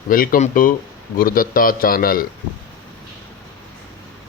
Welcome to Gurudatta channel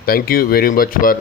thank you very much for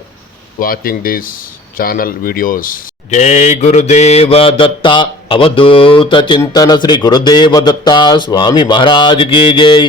watching this channel videos జై గురుదేవ దత్త అవధూత చింతన శ్రీ గురుదేవ దత్త స్వామి మహారాజుకి జై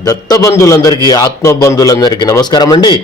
దత్త బంధువులందరికీ ఆత్మ బంధువులందరికీ నమస్కారం అండి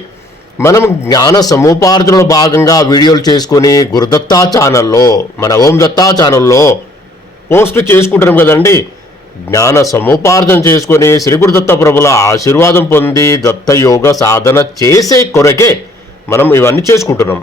మనం జ్ఞాన సముపార్జనలో భాగంగా వీడియోలు చేసుకొని గురుదత్తా ఛానల్లో మన ఓం దత్తా ఛానల్లో పోస్ట్ చేసుకుంటున్నాం కదండి. జ్ఞాన సముపార్జన చేసుకుని శ్రీ గురుదత్త ప్రభుల ఆశీర్వాదం పొంది దత్త యోగ సాధన చేసే కొరకే మనం ఇవన్నీ చేసుకుంటున్నాం.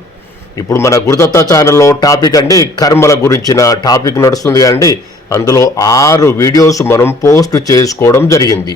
ఇప్పుడు మన గురుదత్త ఛానల్లో టాపిక్ అండి కర్మల గురించిన టాపిక్ నడుస్తుంది అండి అందులో ఆరు వీడియోస్ మనం పోస్ట్ చేసుకోవడం జరిగింది.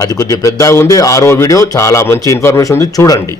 అది కొద్దిగా పెద్దగా ఉంది. ఆరో వీడియో చాలా మంచి ఇన్ఫర్మేషన్ ఉంది. చూడండి.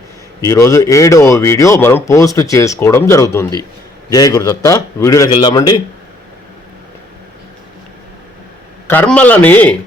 ఈరోజు ఏడవ వీడియో మనం పోస్ట్ చేసుకోవడం జరుగుతుంది. జయ గురుదత్త. వీడియోలోకి వెళ్దామండి. కర్మలని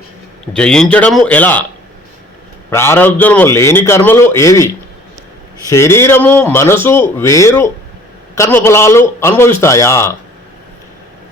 జయించడము ఎలా? ప్రారంధము లేని కర్మలు ఏవి? శరీరము మనసు వేరు కర్మఫలాలు అనుభవిస్తాయా?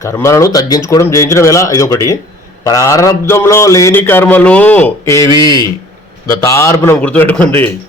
కర్మలను తగ్గించుకోవడం జయించడం ఎలా? ఇదొకటి. ప్రారంధంలో లేని కర్మలు ఏవి? దత్తార్పణం గుర్తుపెట్టుకోండి.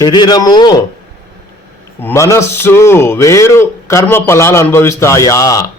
శరీరము మనస్సు వేరు కర్మ ఫలాలు అనుభవిస్తాయా?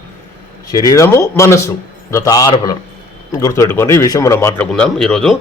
శరీరము మనస్సు. దత్తార్పణం. గుర్తుపెట్టుకోండి ఈ విషయం మనం మాట్లాడుకుందాం. ఈరోజు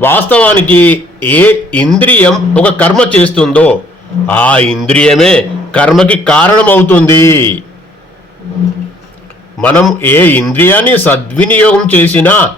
వాస్తవానికి ఏ ఇంద్రియం ఒక కర్మ చేస్తుందో ఆ ఇంద్రియమే కర్మకి కారణమవుతుంది. మనం ఏ ఇంద్రియాన్ని సద్వినియోగం చేసినా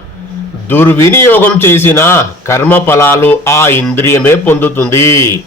దుర్వినియోగం చేసినా కర్మ ఫలాలు ఆ ఇంద్రియమే పొందుతుంది.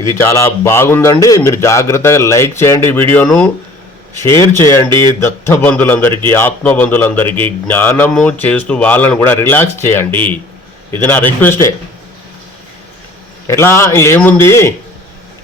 ఇది చాలా బాగుందండి. మీరు జాగ్రత్తగా లైక్ చేయండి వీడియోను. షేర్ చేయండి దత్తబంధులందరికీ ఆత్మబంధులందరికీ జ్ఞానము చేస్తూ వాళ్ళను కూడా రిలాక్స్ చేయండి. ఇది నా రిక్వెస్టే. ఎట్లా? ఏముంది?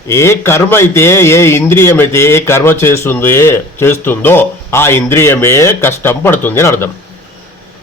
ఏ కర్మ అయితే ఏ ఇంద్రియం అయితే ఏ కర్మ చేస్తుంది చేస్తుందో ఆ ఇంద్రియమే కష్టం పడుతుంది అని అర్థం.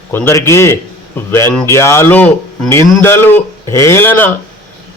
కొందరికి వ్యంగ్యాలు నిందలు హేళన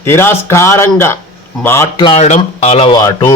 తిరస్కారంగా మాట్లాడడం అలవాటు.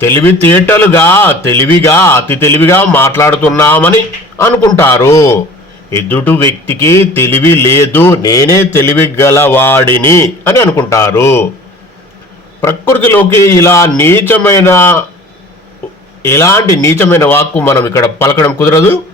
తెలివితేటలుగా తెలివిగా అతి తెలివిగా మాట్లాడుతున్నామని అనుకుంటారు. ఎదుటి వ్యక్తికి తెలివి లేదు నేనే తెలివి గలవాడిని అని అనుకుంటారు. ప్రకృతిలోకి ఇలా నీచమైన ఎలాంటి నీచమైన వాక్కు మనం ఇక్కడ పలకడం కుదరదు.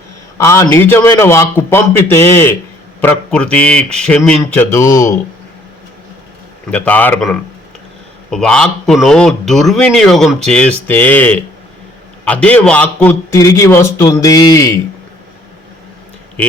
ఆ నీచమైన వాక్కు పంపితే ప్రకృతి క్షమించదు. ఇంకా తార్పణం వాక్కును దుర్వినియోగం చేస్తే అదే వాక్కు తిరిగి వస్తుంది.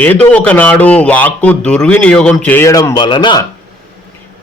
ఏదో ఒకనాడు వాక్కు దుర్వినియోగం చేయడం వలన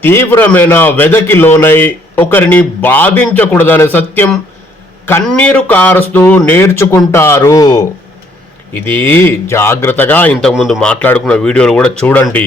తీవ్రమైన వెదకి లోనై ఒకరిని బాధించకూడదనే సత్యం కన్నీరు కారుస్తూ నేర్చుకుంటారు. ఇది జాగ్రత్తగా ఇంతకుముందు మాట్లాడుకున్న వీడియోలు కూడా చూడండి.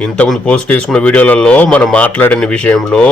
ఇంతకుముందు పోస్ట్ చేసుకున్న వీడియోలలో మనం మాట్లాడిన విషయంలో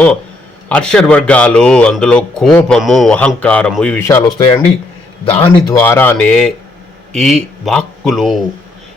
అక్షర వర్గాలు అందులో కోపము అహంకారము ఈ విషయాలు వస్తాయండి. దాని ద్వారానే ఈ వాక్కులు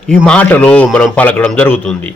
ఈ మాటలు మనం పలకడం జరుగుతుంది.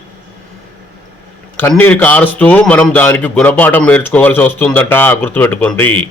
కన్నీరు కారుస్తూ మనం దానికి గుణపాఠం నేర్చుకోవాల్సి వస్తుందట గుర్తుపెట్టుకోండి.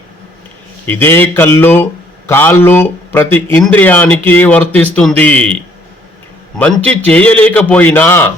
ఇదే కళ్ళు కాళ్ళు ప్రతి ఇంద్రియానికి వర్తిస్తుంది. మంచి చేయలేకపోయినా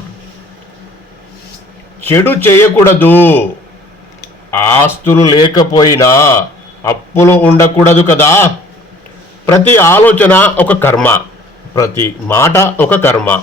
చెడు చేయకూడదు. ఆస్తులు లేకపోయినా అప్పులు ఉండకూడదు కదా. ప్రతి ఆలోచన ఒక కర్మ ప్రతి మాట ఒక కర్మ.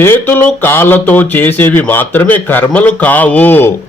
చేతులు కాళ్ళతో చేసేవి మాత్రమే కర్మలు కావు.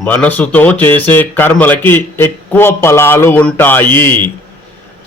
మనసుతో చేసే కర్మలకి ఎక్కువ ఫలాలు ఉంటాయి.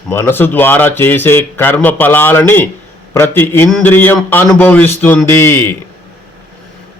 మనసు ద్వారా చేసే కర్మ ఫలాలని ప్రతి ఇంద్రియం అనుభవిస్తుంది.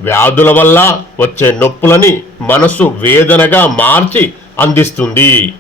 వ్యాధుల వల్ల వచ్చే నొప్పులని మనసు వేదనగా మార్చి అందిస్తుంది.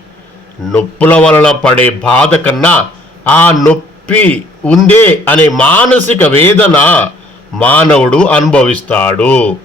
నొప్పుల వలన పడే బాధ కన్నా ఆ నొప్పి ఉందే అనే మానసిక వేదన మానవుడు అనుభవిస్తాడు.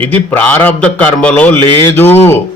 ఇది ప్రారంధ కర్మలో లేదు.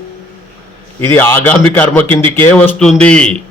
ఇది ఆగామి కర్మ కిందికే వస్తుంది.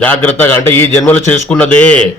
జాగ్రత్తగా అంటే ఈ జన్మలో చేసుకున్నదే.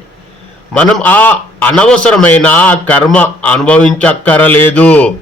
మనం ఆ అనవసరమైన కర్మ అనుభవించక్కరలేదు.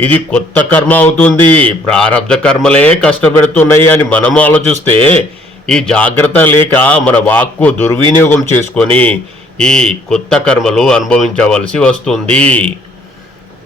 ఇది కొత్త కర్మ అవుతుంది. ప్రారంభ కర్మలే కష్టపెడుతున్నాయి అని మనం ఆలోచిస్తే ఈ జాగ్రత్త లేక మన వాక్కు దుర్వినియోగం చేసుకొని ఈ కొత్త కర్మలు అనుభవించవలసి వస్తుంది.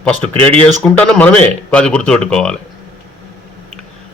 ఫస్ట్ క్రియేట్ చేసుకుంటాను మనమే అది గుర్తుపెట్టుకోవాలి.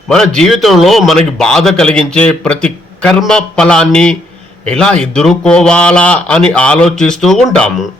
మన జీవితంలో మనకి బాధ కలిగించే ప్రతి కర్మ ఫలాన్ని ఎలా ఎదుర్కోవాలా అని ఆలోచిస్తూ ఉంటాము.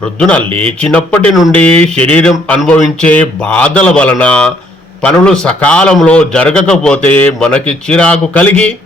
ప్రొద్దున లేచినప్పటి నుండి శరీరం అనుభవించే బాధల వలన పనులు సకాలంలో జరగకపోతే మనకి చిరాకు కలిగి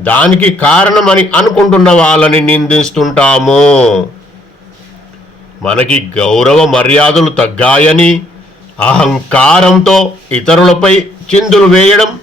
దానికి కారణమని అనుకుంటున్న వాళ్ళని నిందిస్తుంటాము. మనకి గౌరవ మర్యాదలు తగ్గాయని అహంకారంతో ఇతరులపై చిందులు వేయడం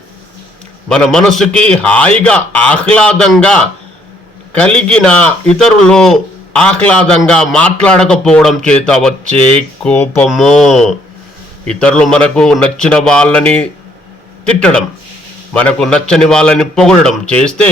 మన మనసుకి హాయిగా ఆహ్లాదంగా కలిగిన ఇతరులు ఆహ్లాదంగా మాట్లాడకపోవడం చేత వచ్చే కోపము. ఇతరులు మనకు నచ్చిన వాళ్ళని తిట్టడం మనకు నచ్చని వాళ్ళని పొగడడం చేస్తే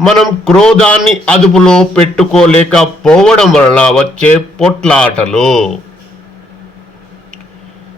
మనం క్రోధాన్ని అదుపులో పెట్టుకోలేకపోవడం వలన వచ్చే పొట్లాటలు.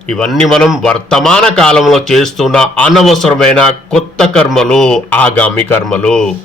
ఇవన్నీ మనం వర్తమాన కాలంలో చేస్తున్న అనవసరమైన కొత్త కర్మలు ఆగామి కర్మలు.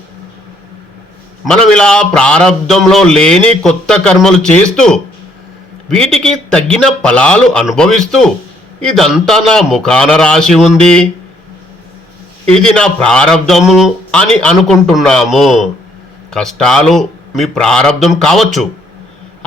మనం ఇలా ప్రారంధంలో లేని కొత్త కర్మలు చేస్తూ వీటికి తగిన ఫలాలు అనుభవిస్తూ ఇదంతా నా ముఖాన రాసి ఉంది. ఇది నా ప్రారంధము అని అనుకుంటున్నాము. కష్టాలు మీ ప్రారంధం కావచ్చు.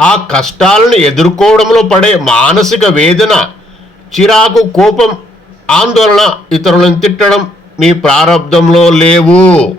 ఆ కష్టాలను ఎదుర్కోవడంలో పడే మానసిక వేదన చిరాకు కోపం ఆందోళన ఇతరులను తిట్టడం మీ ప్రారంధంలో లేవు.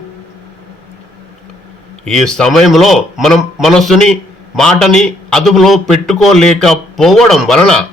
ఈ సమయంలో మనం మనస్సుని మాటని అదుపులో పెట్టుకోలేకపోవడం వలన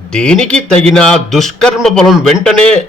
దేనికి తగిన దుష్కర్మ ఫలం వెంటనే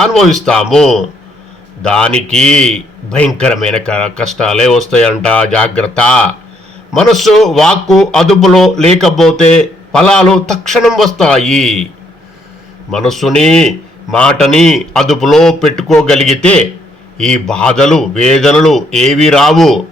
అనుభవిస్తాము. దానికి భయంకరమైన క- కష్టాలే వస్తాయంట జాగ్రత్త. మనస్సు వాక్కు అదుపులో లేకపోతే ఫలాలు తక్షణం వస్తాయి. మనస్సుని మాటని అదుపులో పెట్టుకోగలిగితే ఈ బాధలు వేదనలు ఏవి రావు.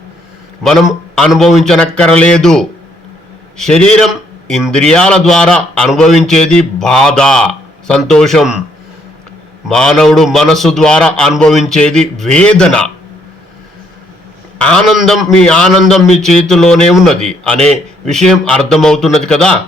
మనం అనుభవించనక్కరలేదు. శరీరం ఇంద్రియాల ద్వారా అనుభవించేది బాధ సంతోషం. మానవుడు మనస్సు ద్వారా అనుభవించేది వేదన. ఆనందం మీ ఆనందం మీ చేతిలోనే ఉన్నది అనే విషయం అర్థమవుతున్నది కదా?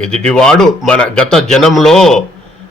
ఎదుటివాడు మన గత జనంలో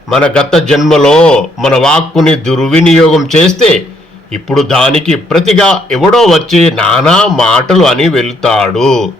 మన గత జన్మలో మన వాక్కుని దుర్వినియోగం చేస్తే ఇప్పుడు దానికి ప్రతిగా ఎవడో వచ్చి నానా మాటలు అని వెళ్తాడు.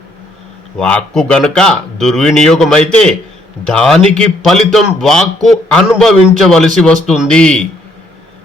వాక్కు గనుక దుర్వినియోగం అయితే దానికి ఫలితం వాక్కు అనుభవించవలసి వస్తుంది.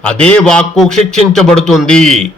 అదే వాక్కు శిక్షించబడుతుంది.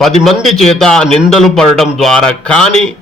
పది మంది చేత నిందలు పడటం ద్వారా కానీ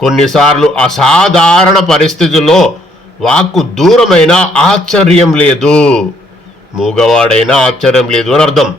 కొన్నిసార్లు అసాధారణ పరిస్థితుల్లో వాక్కు దూరమైన ఆశ్చర్యం లేదు. మూగవాడైనా ఆశ్చర్యం లేదు అని అర్థం.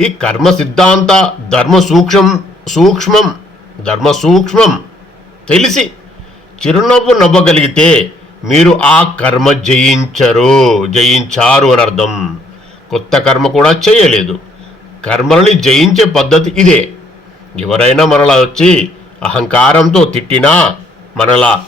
ఈ కర్మ సిద్ధాంత ధర్మ సూక్ష్మం సూక్ష్మం ధర్మ సూక్ష్మం తెలిసి చిరునవ్వు నవ్వగలిగితే మీరు ఆ కర్మ జయించరు జయించారు అని అర్థం. కొత్త కర్మ కూడా చేయలేదు. కర్మలని జయించే పద్ధతి ఇదే. ఎవరైనా మనలా వచ్చి అహంకారంతో తిట్టినా మనలా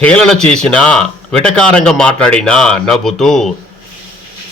హేళన చేసినా వెటకారంగా మాట్లాడినా నవ్వుతూ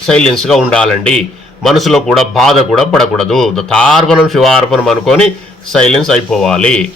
సైలెన్స్గా ఉండాలండి. మనసులో కూడా బాధ కూడా పడకూడదు. తార్పణం శివార్పణం అనుకొని సైలెన్స్ అయిపోవాలి.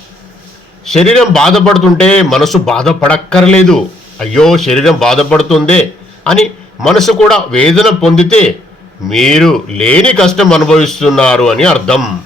శరీరం బాధపడుతుంటే మనసు బాధపడక్కర్లేదు. అయ్యో శరీరం బాధపడుతుందే అని మనసు కూడా వేదన పొందితే మీరు లేని కష్టం అనుభవిస్తున్నారు అని అర్థం.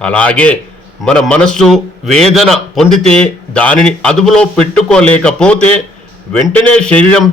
అలాగే మన మనస్సు వేదన పొందితే దానిని అదుపులో పెట్టుకోలేకపోతే వెంటనే శరీరం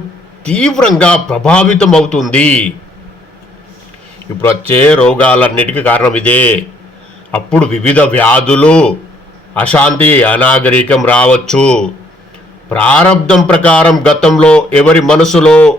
తీవ్రంగా ప్రభావితం అవుతుంది ఇప్పుడు వచ్చే రోగాలన్నిటికీ కారణం ఇదే. అప్పుడు వివిధ వ్యాధులు అశాంతి అనాగరికం రావచ్చు. ప్రారంధం ప్రకారం గతంలో ఎవరి మనసులో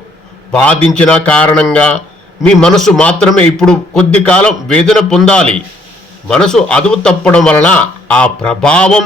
బాధించిన కారణంగా మీ మనసు మాత్రమే ఇప్పుడు కొద్ది కాలం వేదన పొందాలి. మనసు అదుపు తప్పడం వలన ఆ ప్రభావం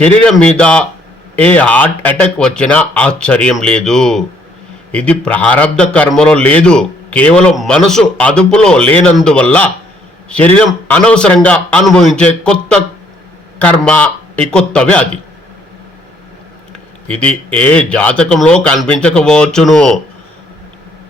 శరీరం మీద ఏ హార్ట్ అటాక్ వచ్చినా ఆశ్చర్యం లేదు. ఇది ప్రారబ్ధ కర్మలో లేదు. కేవలం మనసు అదుపులో లేనందువల్ల శరీరం అనవసరంగా అనుభవించే కొత్త కర్మ ఈ కొత్త వ్యాధి. ఇది ఏ జాతకంలో కనిపించకపోవచ్చును.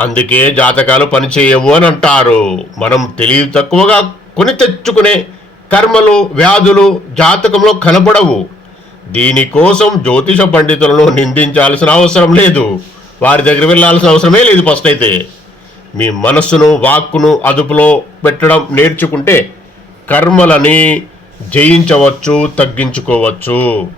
అందుకే జాతకాలు పనిచేయవు అని అంటారు. మనం తెలివి తక్కువగా కొని తెచ్చుకునే కర్మలు వ్యాధులు జాతకంలో కనపడవు దీనికోసం జ్యోతిష పండితులను నిందించాల్సిన అవసరం లేదు. వారి దగ్గర వెళ్ళాల్సిన అవసరమే లేదు ఫస్ట్ అయితే. మీ మనస్సును వాక్కును అదుపులో పెట్టడం నేర్చుకుంటే కర్మలని జయించవచ్చు తగ్గించుకోవచ్చు.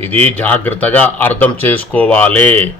ఇది జాగ్రత్తగా అర్థం చేసుకోవాలి.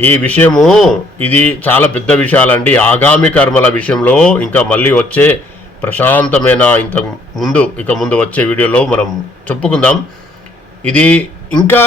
ఈ విషయము ఇది చాలా పెద్ద విషయాలండి. ఆగామి కర్మల విషయంలో ఇంకా మళ్ళీ వచ్చే ప్రశాంతమైన? ఇంత ముందు ఇక ముందు వచ్చే వీడియోలో మనం చెప్పుకుందాం. ఇది ఇంకా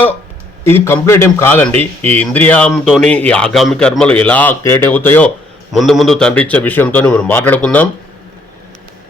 ఇది కంప్లీట్ ఏం కాదండి. ఈ ఇంద్రియంతో ఈ ఆగామి కర్మలు ఎలా క్రియేట్ అవుతాయో ముందు ముందు తండ్రి ఇచ్చే విషయంతో మనం మాట్లాడుకుందాం.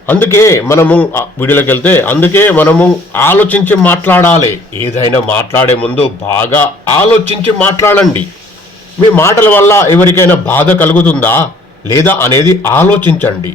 అందుకే మనము ఆ వీడియోలోకి వెళ్తే అందుకే మనము ఆలోచించి మాట్లాడాలి. ఏదైనా మాట్లాడే ముందు బాగా ఆలోచించి మాట్లాడండి. మీ మాటల వల్ల ఎవరికైనా బాధ కలుగుతుందా? లేదా అనేది ఆలోచించండి.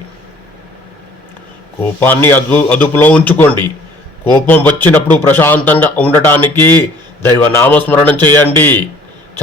కోపాన్ని అదు అదుపులో ఉంచుకోండి. కోపం వచ్చినప్పుడు ప్రశాంతంగా ఉండటానికి దైవనామస్మరణం చేయండి.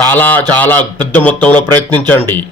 చాలా చాలా పెద్ద మొత్తంలో ప్రయత్నించండి.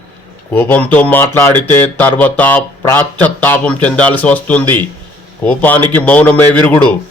కోపంతో మాట్లాడితే తర్వాత ప్రాశ్చత్తాపం చెందాల్సి వస్తుంది. కోపానికి మౌనమే విరుగుడు.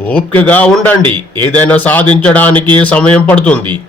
ఓపికగా ఉండండి. ఏదైనా సాధించడానికి సమయం పడుతుంది.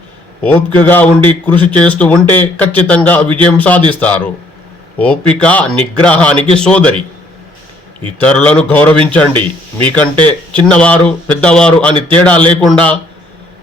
ఓపికగా ఉండి కృషి చేస్తూ ఉంటే ఖచ్చితంగా విజయం సాధిస్తారు. ఓపిక నిగ్రహానికి సోదరి. ఇతరులను గౌరవించండి. మీకంటే చిన్నవారు పెద్దవారు అని తేడా లేకుండా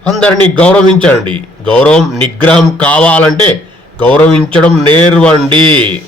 అందరినీ గౌరవించండి. గౌరవం నిగ్రహం కావాలంటే గౌరవించడం నేర్వండి.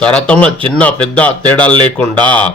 తరతమ చిన్న పెద్ద తేడా లేకుండా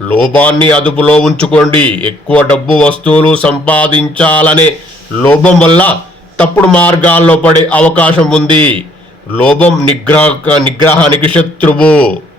లోభాన్ని అదుపులో ఉంచుకోండి. ఎక్కువ డబ్బు వస్తువులు సంపాదించాలనే లోభం వల్ల తప్పుడు మార్గాల్లో పడే అవకాశం ఉంది. లోభం నిగ్రహ నిగ్రహానికి శత్రువు.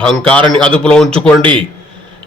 అహంకారాన్ని అదుపులో ఉంచుకోండి.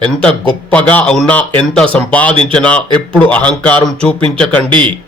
ఎంత గొప్పగా ఉన్నా ఎంత సంపాదించినా ఎప్పుడు అహంకారం చూపించకండి.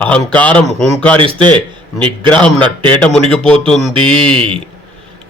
అహంకారం హుంకారిస్తే నిగ్రహం నట్టేట మునిగిపోతుంది.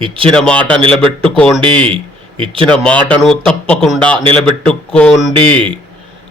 ఇచ్చిన మాట నిలబెట్టుకోండి. ఇచ్చిన మాటను తప్పకుండా నిలబెట్టుకోండి.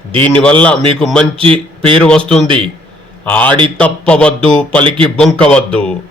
దీనివల్ల మీకు మంచి పేరు వస్తుంది. ఆడి తప్పవద్దు పలికి బొంకవద్దు.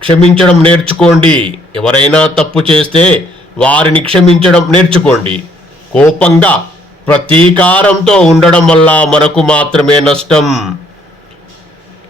క్షమించడం నేర్చుకోండి. ఎవరైనా తప్పు చేస్తే వారిని క్షమించడం నేర్చుకోండి. కోపంగా ప్రతీకారంతో ఉండడం వల్ల మనకు మాత్రమే నష్టం.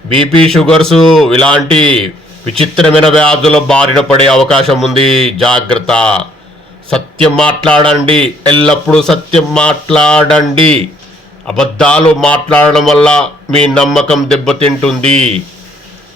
బీపీ షుగర్స్ ఇలాంటి విచిత్రమైన వ్యాధుల బారిన పడే అవకాశం ఉంది. జాగ్రత్త. సత్యం మాట్లాడండి. ఎల్లప్పుడూ సత్యం మాట్లాడండి. అబద్ధాలు మాట్లాడడం వల్ల మీ నమ్మకం దెబ్బతింటుంది.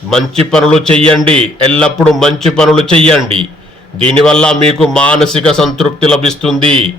మంచి పనులు చెయ్యండి. ఎల్లప్పుడూ మంచి పనులు చెయ్యండి. దీనివల్ల మీకు మానసిక సంతృప్తి లభిస్తుంది.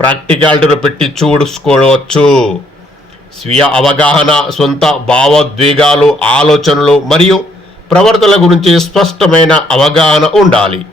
ప్రాక్టికాలిటీలు పెట్టి చూసుకోవచ్చు. స్వీయ అవగాహన సొంత భావోద్వేగాలు ఆలోచనలు మరియు ప్రవర్తన గురించి స్పష్టమైన అవగాహన ఉండాలి.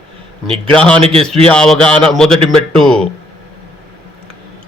నిగ్రహానికి స్వీయ అవగాహన మొదటి మెట్టు.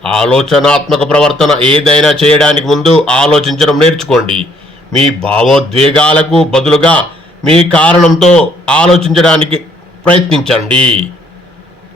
ఆలోచనాత్మక ప్రవర్తన ఏదైనా చేయడానికి ముందు ఆలోచించడం నేర్చుకోండి. మీ భావోద్వేగాలకు బదులుగా మీ కారణంతో ఆలోచించడానికి ప్రయత్నించండి.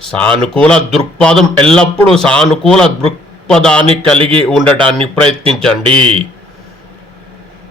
సానుకూల దృక్పథం ఎల్లప్పుడూ సానుకూల దృక్పథాన్ని కలిగి ఉండటాన్ని ప్రయత్నించండి.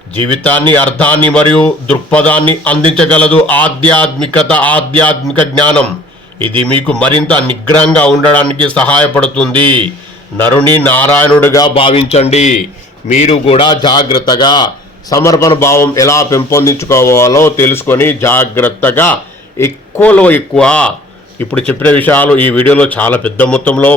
జీవితాన్ని అర్థాన్ని మరియు దృక్పథాన్ని అందించగలదు ఆధ్యాత్మికత ఆధ్యాత్మిక జ్ఞానం. ఇది మీకు మరింత నిగ్రహంగా ఉండడానికి సహాయపడుతుంది. నరుని నారాయణుడిగా భావించండి. మీరు కూడా జాగ్రత్తగా సమర్పణ భావం ఎలా పెంపొందించుకోవాలో తెలుసుకొని జాగ్రత్తగా ఎక్కువలో ఎక్కువ. ఇప్పుడు చెప్పిన విషయాలు ఈ వీడియోలో చాలా పెద్ద మొత్తంలో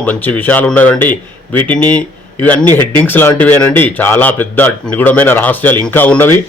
మంచి విషయాలు ఉన్నాయండి వీటిని ఇవన్నీ హెడ్డింగ్స్ లాంటివేనండి. చాలా పెద్ద నిగుడమైన రహస్యాలు ఇంకా ఉన్నవి.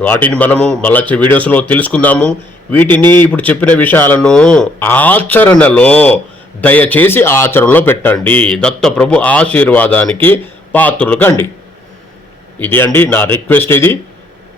వాటిని మనము మళ్ళీ వీడియోస్లో తెలుసుకుందాము. వీటిని ఇప్పుడు చెప్పిన విషయాలను ఆచరణలో దయచేసి ఆచరణలో పెట్టండి. దత్తప్రభు ఆశీర్వాదానికి పాత్రులు కండి. ఇది అండి నా రిక్వెస్ట్ ఇది.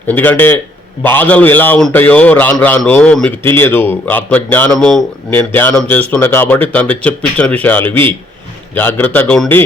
ఎందుకంటే బాధలు ఎలా ఉంటాయో రాను రాను మీకు తెలియదు. ఆత్మజ్ఞానము నేను ధ్యానం చేస్తున్నా కాబట్టి తండ్రి చెప్పించిన విషయాలు ఇవి. జాగ్రత్తగా ఉండి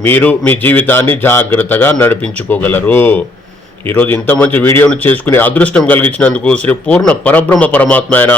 మీరు మీ జీవితాన్ని జాగ్రత్తగా నడిపించుకోగలరు. ఈరోజు ఇంత మంచి వీడియోను చేసుకునే అదృష్టం కలిగించినందుకు శ్రీ పూర్ణ పరబ్రహ్మ పరమాత్మ అయిన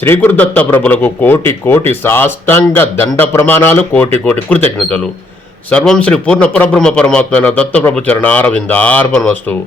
శ్రీ గురుదత్త ప్రభులకు కోటి కోటి సాష్టాంగ దండ ప్రమాణాలు కోటి కోటి కృతజ్ఞతలు. సర్వం శ్రీ పూర్ణ పరబ్రహ్మ పరమాత్మ అయిన దత్తప్రభు చరణ అరవింద అర్పణ వస్తువు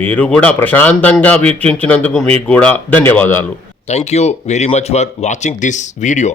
మీరు కూడా ప్రశాంతంగా వీక్షించినందుకు మీకు కూడా ధన్యవాదాలు. Thank you very much for watching this video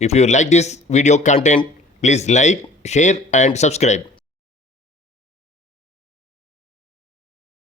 if you like this video content please like share and subscribe